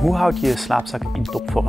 Hoe houd je je slaapzak in topvorm?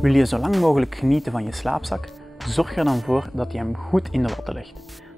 Wil je zo lang mogelijk genieten van je slaapzak? Zorg er dan voor dat je hem goed in de watten legt.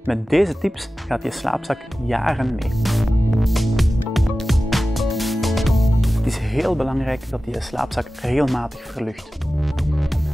Met deze tips gaat je slaapzak jaren mee. Het is heel belangrijk dat je je slaapzak regelmatig verlucht.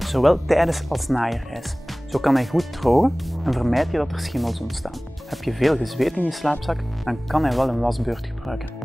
Zowel tijdens als na je reis. Zo kan hij goed drogen en vermijd je dat er schimmels ontstaan. Heb je veel gezweet in je slaapzak, dan kan hij wel een wasbeurt gebruiken.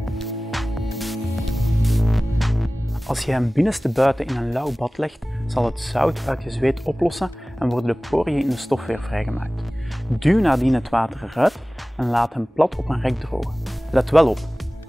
Als je hem binnenste buiten in een lauw bad legt, zal het zout uit je zweet oplossen en worden de poriën in de stof weer vrijgemaakt. Duw nadien het water eruit en laat hem plat op een rek drogen. Let wel op,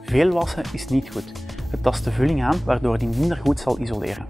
veel wassen is niet goed. Het tast de vulling aan waardoor die minder goed zal isoleren.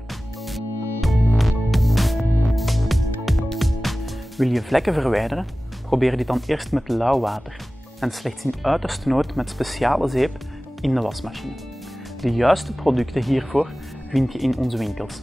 Wil je vlekken verwijderen? Probeer dit dan eerst met lauw water en slechts in uiterste nood met speciale zeep in de wasmachine. De juiste producten hiervoor vind je in onze winkels.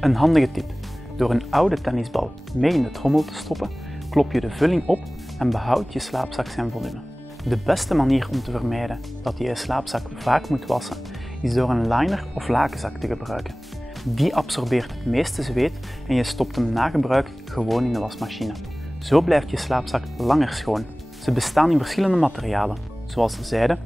Een handige tip. Door een oude tennisbal mee in de trommel te stoppen, klop je de vulling op en behoudt je slaapzak zijn volume. De beste manier om te vermijden dat je je slaapzak vaak moet wassen, is door een liner of lakenzak te gebruiken. Die absorbeert het meeste zweet en je stopt hem na gebruik gewoon in de wasmachine. Zo blijft je slaapzak langer schoon. Ze bestaan in verschillende materialen, zoals zijde,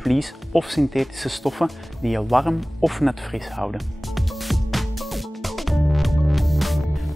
vlies of synthetische stoffen die je warm of net fris houden.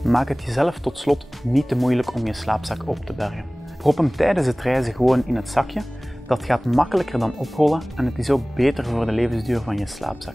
Maak het jezelf tot slot niet te moeilijk om je slaapzak op te bergen. Prop hem tijdens het reizen gewoon in het zakje. Dat gaat makkelijker dan oprollen en het is ook beter voor de levensduur van je slaapzak.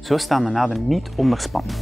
Zo staan de naden niet onder spanning.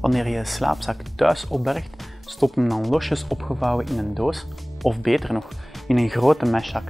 Wanneer je je slaapzak thuis opbergt, stop hem dan losjes opgevouwen in een doos of beter nog, in een grote meshzak.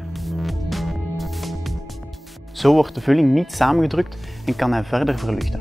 Zo wordt de vulling niet samengedrukt en kan hij verder verluchten.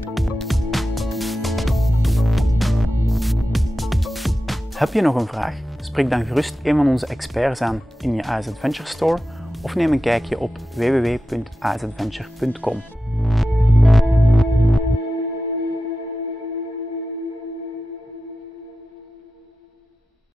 Heb je nog een vraag? Spreek dan gerust een van onze experts aan in je AS Adventure Store of neem een kijkje op www.asadventure.com.